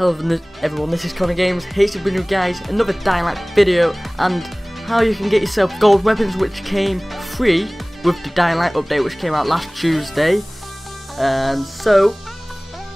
Hello everyone, this is Conor Games, here to bring you guys another Light video and how you can get yourself gold weapons which came free with the Light update which came out last Tuesday. And so,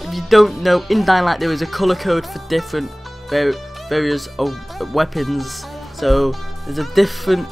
if you don't know, in Light there is a colour code for different various uh, weapons. So, there's a different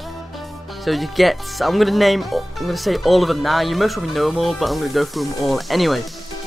so you get, I'm going to name, I'm going to say all of them now. You most probably know them all, but I'm going to go through them all anyway.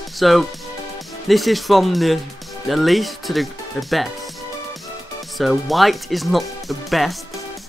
So, this is from the, the least to the, the best. So, white is not the best.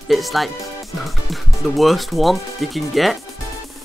It's like the worst one you can get.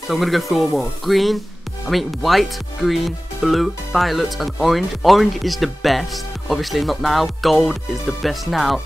So, I'm to go through all more. Green, I mean white, green, blue, violet, and orange. Orange is the best. Obviously not now. Gold is the best now.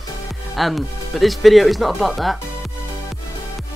Um, but this video is not about that.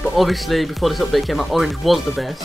But obviously, before this update came out, orange was the best.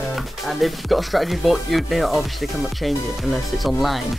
Um, and you've got a strategy, but you obviously cannot change it unless it's online.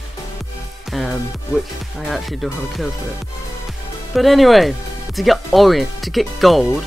Um, which I actually do have a code for it. But anyway, to get orange, to get gold,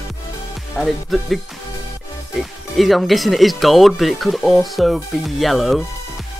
and it, the, the, it is, I'm guessing it is gold, but it could also be yellow,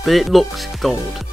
but it looks gold.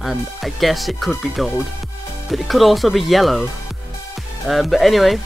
And I guess it could be gold, but it could also be yellow. Um, but anyway,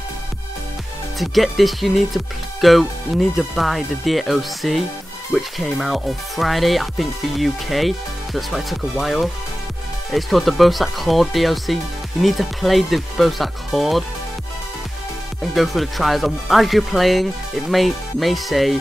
to get this you need to go you need to buy the DLC, which came out on Friday I think for UK so that's why it took a while it's called the Bozak Horde DLC you need to play the Bozak Horde and go through the trials and as you're playing it may may say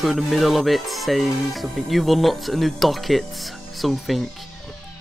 through the middle of it saying something you've unlocked a new docket something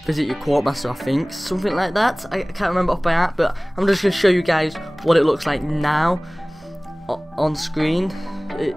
visit your quartermaster I think something like that I, can't remember off by heart but I'm just going to show you guys what it looks like now on screen. It,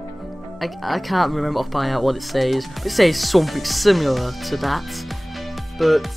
I, I can't remember off by heart what it says. It says something similar to that. But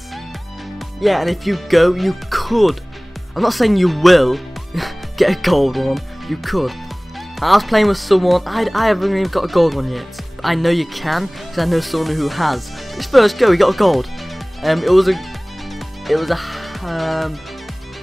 yeah, and if you go, you could. I'm not saying you will get a gold one. You could. I was playing with someone. I, I haven't even got a gold one yet. But I know you can because I know someone who has. His first go, he got a gold. Um, it was a, it was a, um,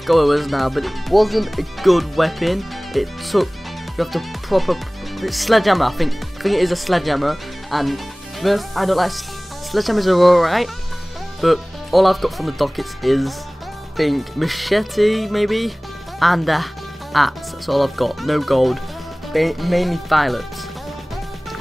go it was now, but it wasn't a good weapon. It took you have to proper sledgehammer. I think I think it is a sledgehammer. And I don't like sledgehammers are alright, but all I've got from the dockets is I think machete maybe and a axe. That's all I've got. No gold, mainly violet.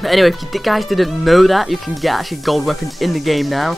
But anyway, if you guys didn't know that, you can get actually gold weapons in the game now.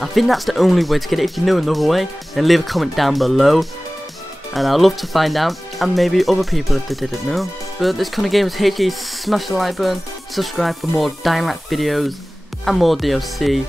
I think that's the only way to get it. If you know another way, then leave a comment down below. And I'd love to find out, and maybe other people if they didn't know. But this kind of game is HG, smash the like button, subscribe for more Light videos, and more DLC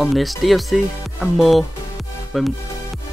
on this DLC, and more when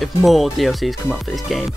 if more DLCs come out for this game.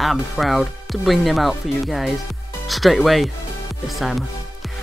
I'm proud to bring them out for you guys straight away this time.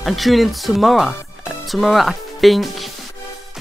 And tune in tomorrow. Tomorrow I think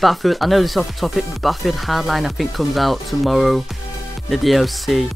Battlefield, I know this off topic, but Battlefield Hardline I think comes out tomorrow, the DLC.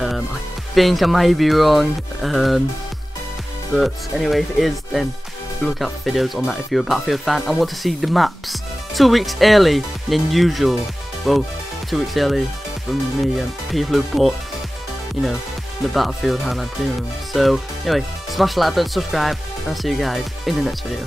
Um, I think I might be wrong. Um, but anyway, if it is, then look out for videos on that if you're a Battlefield fan and want to see the maps two weeks early than usual. Well, two weeks early from me and people who bought, you know, the Battlefield Hardline Premium. So, anyway, smash the like button, subscribe, and I'll see you guys in the next video.